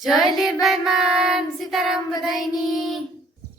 જય લીરબાઈ માન સીતારામ બધાઈની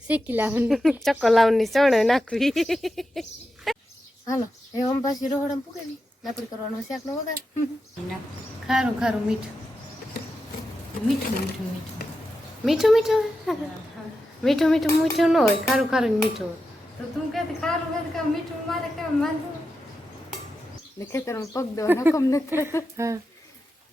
શીખી લાવવાની ચક્કો લાવવાની ચણે નાખવી હાલો એ ઓમ પાછી રોહડમ પૂકેવી નાપડી કરવાનો શાકનો વગાર ખારું ખારું મીઠું મીઠું મીઠું મીઠું મીઠું મીઠું મીઠું મીઠું મીઠું ન હોય ખારું ખારું ને મીઠું હોય તો તું કે ખારું કે મીઠું મારે કેમ માનવું ને ખેતરમાં પગ દેવાનો હુકમ નથી થતો હા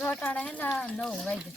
ચોટાણા હે ના નવ વાગે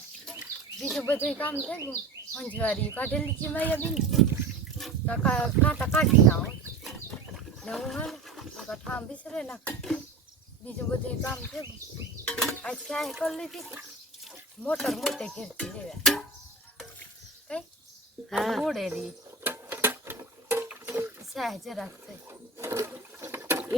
બીજું બધું કામ થઈ ગયું. મંજવારી કાઢેલી છે માયા બેન કાંટા કાઢી લાવો. નવું હે ને તો ઠામ બિસરે ના બીજું બધું કામ થઈ ગયું. આજ ક્યાંય કરી લીધી? મોટર મોટે ઘેરથી લેવા. કઈ. મોડેલી. જરાક થઈ.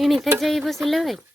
એની થઈ જાય પછી લેવાય?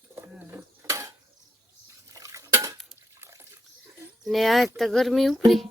ને આજ તો ગરમી ઉપડી.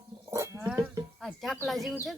હા આ ઢાકલા જેવું છે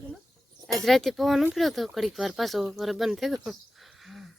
આજ રાતે પવન ઉપડ્યો તો કડીક વાર પાછો બપોરે બંધ થઈ ગયો.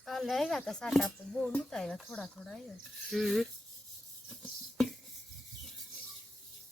કાલે આવ્યા હતા સાટા બહુ નતા આવ્યા થોડા થોડા આવ્યા હમ.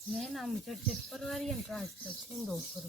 મેં ના આમ ચટચટ પરવારીએ ને તો આજ તો ઠંડો કરો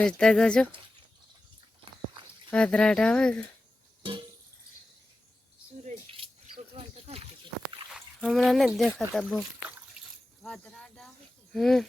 સૂરજ દાદા જો વાદરાટ આવે હમણાં નથી દેખાતા બહુ. હમ.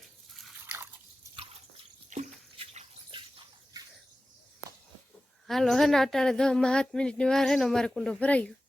હાલો હે ને અટાણે દસમાં સાત મિનિટની વાર હે ને અમારે કુંડો ભરાઈ ગયો.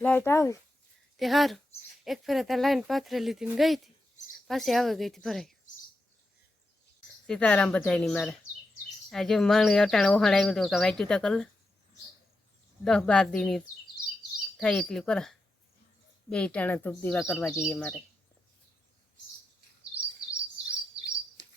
લાઈટ આવી? તે સારું એક ફેરે ત્યાં લાઈન પાથરે લીધી ને ગઈ હતી. પાછી આવે ગઈ હતી ભરાઈ સીતારામ બધાયની મારે. આજે મણ અટાણે ઓહાણ આવ્યું હતું કે વાંચ્યું તા કર દસ બાર દીની થાય એટલી કર. બે ટાણા ધૂપ દીવા કરવા જઈએ મારે.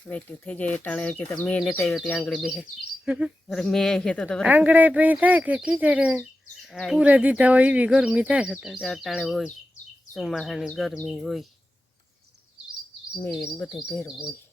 વેચ્યું થઈ જાય ટાણે. હજી તો મેં નેતા આવ્યો ત્યાં આંગળી બેહે. અરે મેં આવી તો. આંગળે પછી થાય કે કીધે આ પૂરા દીધા હોય એવી ગરમી થાય અટાણે. તો. અટાણે હોય. ચોમાસાની ગરમી હોય. મેં બધું ભેરું હોય.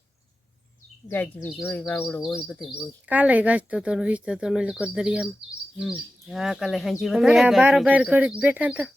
ગાજવીજ હોય વાવડો હોય બધું હોય. કાલે ગાજતો તો વીજતો તો ને લોકો દરિયામાં હા કાલે હાંજી અમે વધારે આ બારો બાર ઘડી બેઠા હતા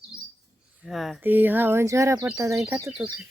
હા. તે હા અંજવારા પડતા હતા થતું હતું કે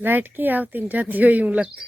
લાઈટ કી આવતી ને જતી હોય એવું લાગતું.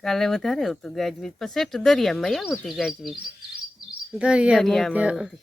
કાલે વધારે હતું ગાજવીજ પણ શેઠ દરિયામાં આવતી ગાજવીજ દરિયામાં દરિયામાં આવતી.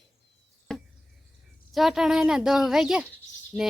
ચોટાણા એના દહ વાગ્યા ને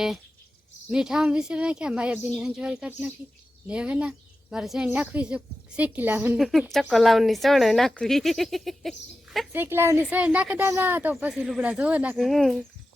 મીઠામાં વિસરી નાખ્યા માયાબીની હંજવારી કાઢી નાખી. ને હવે ના. મારે જઈને નાખવી છે શેકી લાવવાની. ચક્કો લાવની ચણે નાખવી. શેકી લાવવાની સહી નાખતા દાદા તો પછી લુગડા ધોવા નાખે.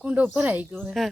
કુંડો ભરાઈ ગયો હે.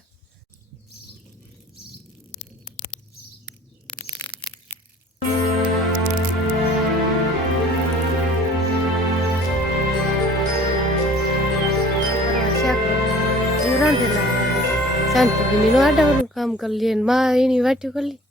શાંતિ બીની નું આડાવાનું કામ કરી લઈએ ને માં એની વાટ્યું કરી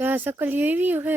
લી આ સકલી એવી હે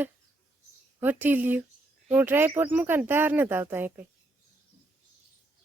વઠી લ્યું. હું ટ્રાયપોટ મૂકા ને તાર નથી આવતા એ કઈ.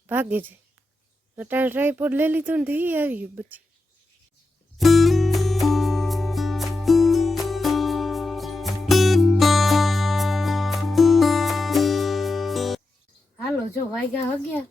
ભાગી તો તારે ટ્રાયપોડ લઈ લીધું ને તો એ આવી ગયું પછી હાલો, જો વાગ્યા હગ્યા.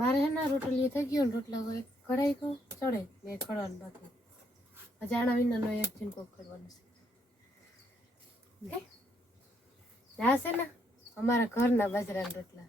મારે હે ના રોટલી થઈ ગયો ને રોટલા કઢાઈ કહું ચડે ને ખડવાનું બાકી. અજાણા વિના નો એક જીનકો કરવાનું છે. છે ને. અમારા ઘરના બાજરાના રોટલા.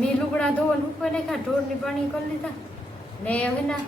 મેં લુગડા ધોવાનું ઉપર નાખ્યા ઢોરની પાણી કરી લીધા. ને હવે ના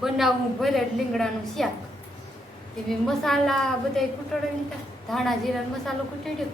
બનાવું ભરે લીંગડાનું શાક. તે મેં મસાલા બધા કૂટડી લીધા. ધાણા જીરા મસાલો કૂટડ્યો.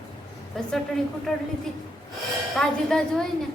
પછી ચટણી કૂટડી લીધી. તાજી તાજું હોય ને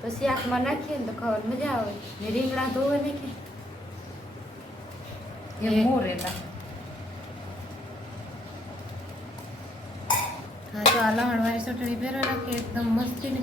તો શાકમાં નાખીએ ને તો ખાવાની મજા આવે. ને રીંગણા ધોવા નાખીએ એ મોર રહેતા હા તો આ લહણવાળી ચટણી પહેરવા નાખી એકદમ મસ્તી ને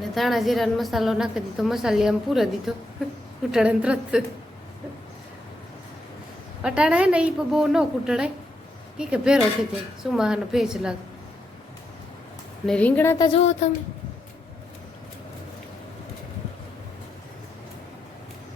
ને ધાણા જીરાનો મસાલો નાખી દીધો મસાલી આમ પૂરો દીધો. કૂટડે ત્રત અટાણા હે ને એ બહુ ન કૂટડાય કે કે ભેરો થઈ જાય સુમાહાનો ભેજ લાગે. ને રીંગણા તા જોવો તમે.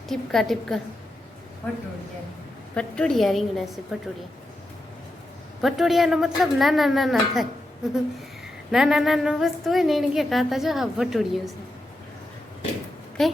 ટીપકા ટીપકા. પટોડિયા રીંગણા છે પટોડિયા પટોડિયાનો મતલબ નાના નાના થાય. નાના ના વસ્તુ હોય ને એને કે કાતા જો હા ભટોડિયો છે. કઈ?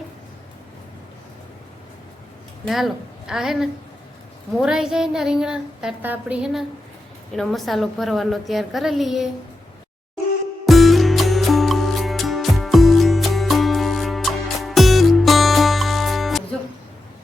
ને હાલો, આ હે ને, મોરાઈ જાય ને રીંગણા, તારતા આપણી હે ને, એનો મસાલો ભરવાનો તૈયાર કરી લઈએ.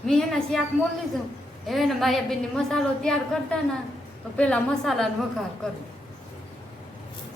મેં એના શાક મોલ લીધું. એને ને માયાબેનની મસાલો તૈયાર કરતા ને, તો પેલા મસાલાનો વઘાર કરું.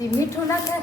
તે મીઠું નાખે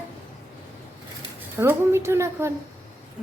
રોગું મીઠું નાખવાનું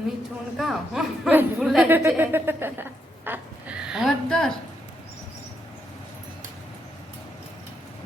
મીઠું ને ભૂલાય છે હળદર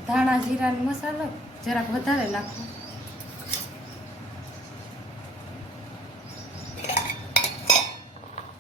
ધાણા જીરાનો મસાલો જરાક વધારે નાખો.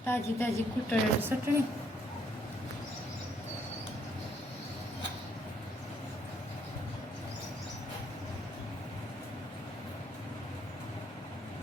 તાજી તાજી કૂટરેલી ચટણી.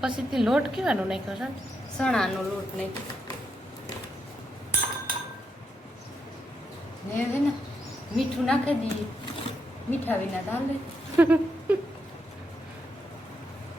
પછી તે લોટ કેવાનો નાખ્યો છે? સણાનો લોટ નહીં ને હવે ને મીઠું નાખી દઈએ. મીઠા વિના દાલ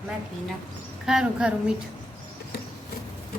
નાખી નાખ. ખારું ખારું મીઠું.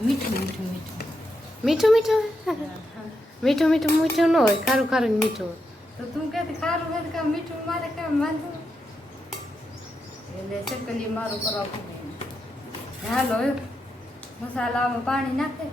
મીઠું મીઠું મીઠું. મીઠું મીઠું? મીઠું મીઠું મીઠું ન હોય ખારું ખારું મીઠું હોય. તો તું કે ખારું હોય કે મીઠું મારે કામ વાંધો એટલે ચકલી મારું કરવા હાલો મસાલામાં પાણી નાખે.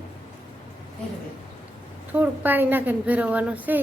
થોડુંક પાણી નાખીને ભેરવવાનું છે.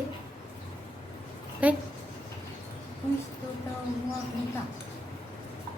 કઈ?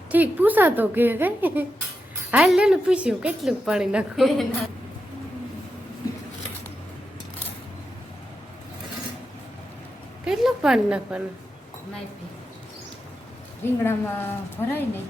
ઠીક પૂછાતો કે કઈ હાલ લે ને પૂછ્યું કેટલું પાણી નાખો? કેટલું પાણી નાખવાનું? નાખી રીંગણામાં ભરાય નહીં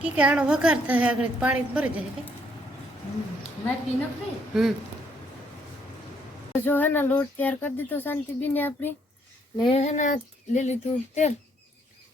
કે કે આનો વઘાર થાય આગળ પાણી ભરી જાય કે? હમ. જો હે ને લોટ તૈયાર કરી દીધો શાંતિ બીને આપણી. ને હે ને લઈ લીધું તેલ.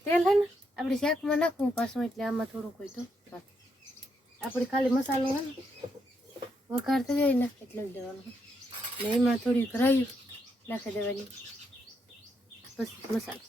તેલ હે ને આપણે શાકમાં નાખવું પાછું એટલે આમાં થોડુંક કોઈ તો આપણે ખાલી મસાલો હે ને વઘાર થઈ જાય ને એટલે દેવાનું. ને એમાં થોડી રાયું નાખી દેવાની. પછી મસાલો.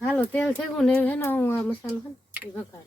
હાલો તેલ થઈ ગયું ને હે ને હું આ મસાલો હે ને એ વઘાર.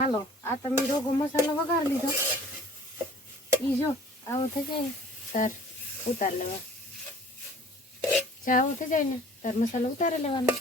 હાલો, આ તમે રોગો મસાલો વઘાર લીધો. ઈ જો, આવો થઈ જાય તાર ઉતાર લેવા. ચા આવો થઈ જાય ને તાર મસાલો ઉતારી લેવાનો.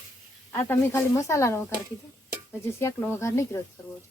આ તમે ખાલી મસાલાનો વઘાર કીધો પછી શેકનો વઘાર નીકળ્યો જ કરવો છે.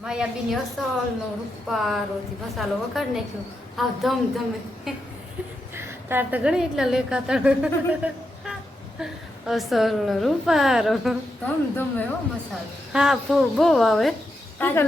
માયાબીની અસલનો રૂપારોથી મસાલો વઘાર નાખ્યો. હા ધમ ધમે. તાર તો ઘણી એટલા લેખા તણ અસરનો રૂપારો. ધમ ધમે હો મસાલો. હા બહુ આવે.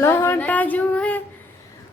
લોહણ તાજું હે.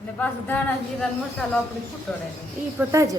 ને પાછું ધાણા જીરા મસાલો આપણે ફૂટોડે એ પતા જ.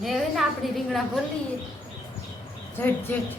ને હવે ને આપણી રીંગણા ભરી લઈએ. જેઠ જેઠ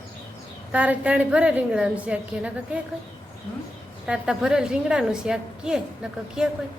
તારે ટાણી ભરે રીંગણાનું શાક કે નકર કે કોઈ? હમ? તાર તા ભરેલ રીંગણાનું શાક કે નકર કે કોઈ?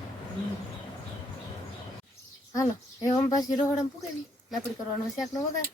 હાલો એ ઓમ પાછી રોહડામાં પૂકેવી લાકડી કરવાનો શાકનો વગાર.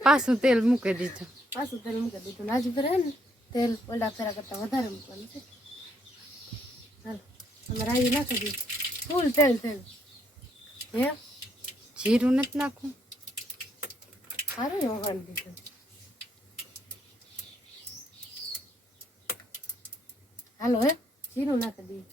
પાછું તેલ મૂકી દીધું. પાછું તેલ મૂકી દીધું. ને આજુ ભરે ને તેલ ઓલા ફેરા કરતાં વધારે મૂકવાનું છે. હાલો અમે રાઈ નાખી દીધું. ફૂલ તેલ તેલ હે જીરું નથી નાખવું સારું એવું વાળી દીધું હાલો હે જીરું નાખી દઈએ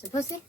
તો પછી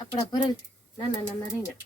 આપણા ભરેલ નાના નાના રીંગણ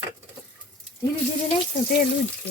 ધીરે ધીરે નાખશું તેલ ઉજશે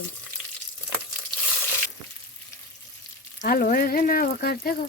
હાલો હવે છે ને આ વઘાર થયો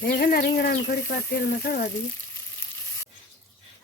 ને છે ને રીંગણાનું થોડીક વાર તેલમાં ચડવા દઈએ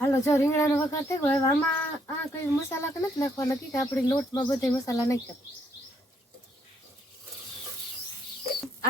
હાલો, જો રીંગણાનો વઘાર થયો હવે આમાં આ કઈ મસાલા કે નથી નાખવાના? કે આપણી લોટમાં બધે મસાલા નાખ્યા.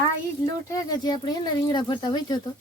આ એ જ લોટ છે કે જે આપણે એને રીંગણા ભરતા વેચ્યો હતો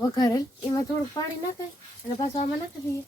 વઘારેલ એમાં થોડુંક પાણી નાખાય અને પાછું આમાં નાખી દઈએ.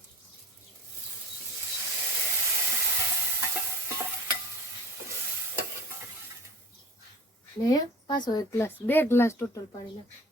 ને પાછો એક ગ્લાસ, બે ગ્લાસ ટોટલ પાણી નાખ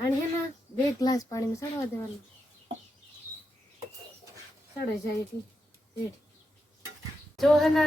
અને હે બે ગ્લાસ પાણીમાં સડવા દેવાનું. સડે જાય એટલી રેડી. જો હે ને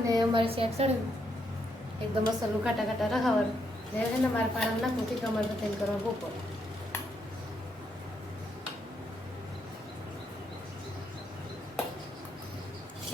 ને અમારે શેક સડ્યું એકદમ મસાલું કાટા કાટા રખાવાનું ને એને મારા મારે નાખું કે અમારે બધાને કરવા બપોર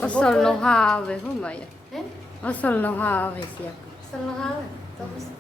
અસલનો હા આવે હું માયા. હે? અસલનો હા આવે છે મસાલો આવે? તો પછી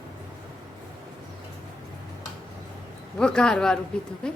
વઘાર વાળું પીધું કઈ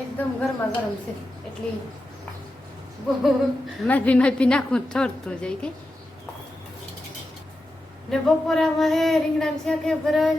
એકદમ ગરમા ગરમ છે એટલી બહુ માપી માપી નાખવું ઠરતું જાય કે? ને બપોરામાં હે રીંગણાનું શાક હે ભરેલ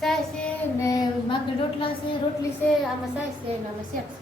સાય છે ને બાકી રોટલા છે રોટલી છે આમાં સાય છે ને આમાં શાક છે.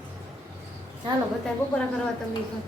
ચાલો બધા બપોરા કરવા તમે કહો.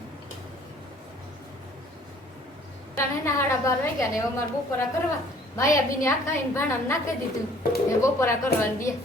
ટાણે હાડા બાર વાગ્યા ને અમારે બપોરા કરવા. માયાબીને આખા એને ભાણામાં નાખી દીધું ને બપોરા કરવાની બે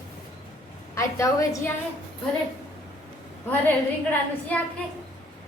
આજ તો હવે જ્યાં ભરે. ભરે રીંગણાનું શાક હે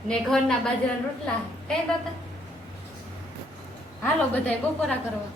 ને ઘરના બાજરાના રોટલા. કઈ બાપા? હાલો બધા બપોરા કરવા.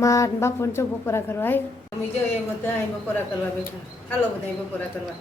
મા ને બાપુને જો બપોરા કરવા આવ્યું અમે જો એ બધા બપોરા કરવા બેઠા. હાલો બધા બપોરા કરવા.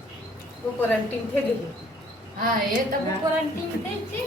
બપોરાની ટીમ થઈ ગઈ હા એ તો બપોરાની ટીમ થઈ છે.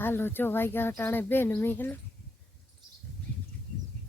હાલો જો વાગ્યા હટાણે બેન મેં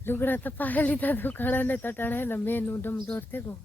લુગડા તો લીધા દુકાળા ને તટાણે ને મેનું ડમડોર થઈ ગયો.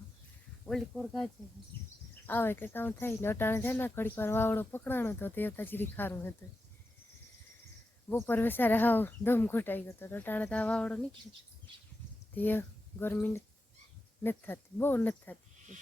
ઓલી કોર છે. આવે કે કામ થાય ને અટાણે છે ને ઘડીક વાર વાવડો પકડાણો તો દેવતા જીરી ખારું હતું. બપોર વેસારે હાવ દમ ઘોટાઈ ગયો તો અટાણે તો વાવડો નીકળ્યો. તે ગરમી નથી થતી, બહુ નથી થતી.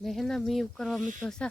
ને હે ને મેં કરવા મીઠો સા.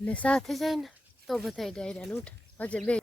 ને સાથે જાય ને તો બધા ડાયરા ઉઠ. હજે બે.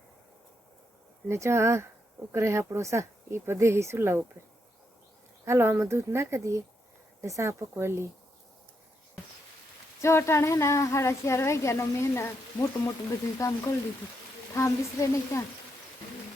ને જો. ઉકરે આપણો સા એ બધે સુલા ઉપર. હાલો આમાં દૂધ નાખી દઈએ ને સા પકવા લઈએ. જો અટાણે હે ને સાડા ચાર વાગ્યા નો મેં ને મોટું મોટું બધું કામ કરી દીધું ઠામ વિસરે નહીં ત્યાં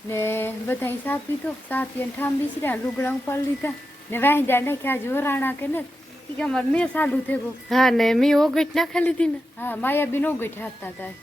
ને બધા સા પીધો સા પીને ઠામ વિસર્યા લુગડા ઉપાડી લીધા. ને વાંધ્યા નાખ્યા જોરાણા કે ને કે અમારે મેં સાલું થઈ ગયું હા ને મેં ઓગટ નાખી લીધી ને. હા માયાબી નો ઓગઠ હાથતા હતા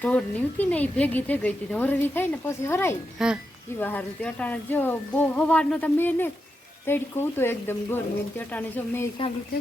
ઢોરની હતી ને એ ભેગી થઈ ગઈ હતી ઢોરવી થાય ને પછી હરાય. હા. એવા બહાર તે અટાણે જો બહુ હવારનો તો મેં ને તડકો તો એકદમ ગરમી ને તે અટાણે જો મેં ચાલુ છે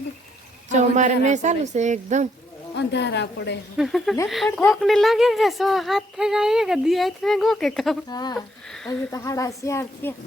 ચોમારે જો મેં ચાલુ છે એકદમ. અંધારા પડે. ને કોક ને લાગે કે સો હાથ થઈ ગયા કે દિયા થી ગો કે કામ. હા હજુ તો હાડા શિયાર થયા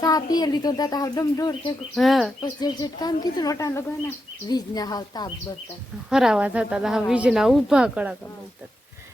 સા પીએ લીધો તો તા ડમ ડોર છે. હા. પછી જે જે કામ કીધું ને અટાણે ને વીજ ના હાવ તાપ બરતા. હરાવા થતા હતા વીજના ઊભા કડા કમ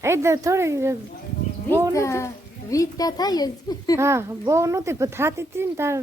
એ તો થોડી બહુ નથી. વીજ ત્યાં થાય જ. હા બહુ નહોતી પણ થતી હતી ને તાર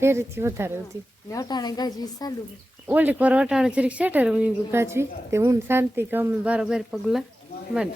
પહેરેથી વધારે હતી. ને અટાણે ગાજવી સાલું. ઓલી કોર અટાણે જરીક સેટર હું ગાજવી. તે હું શાંતિ કે અમે બારોબાર પગલા. મને.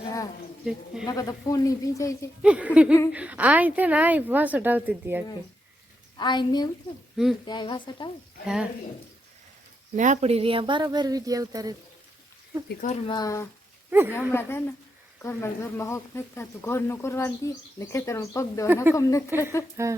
નકર તો ફોનની ભીંજાય છે. આય તે ને આઈ વાસટ આવતી હતી આખી. આય ને હમ. ત્યાં વાસટ આવે? હા. ને આપણી રહ્યા બારોબાર વીડિયો ઉતારે ઘરમાં? હમણાં થાય ને ઘરમાં ઘરમાં હોક નથી થતું. ઘરનું કરવાનું ને ખેતરમાં પગ દેવા નકમ નથી થતો હા.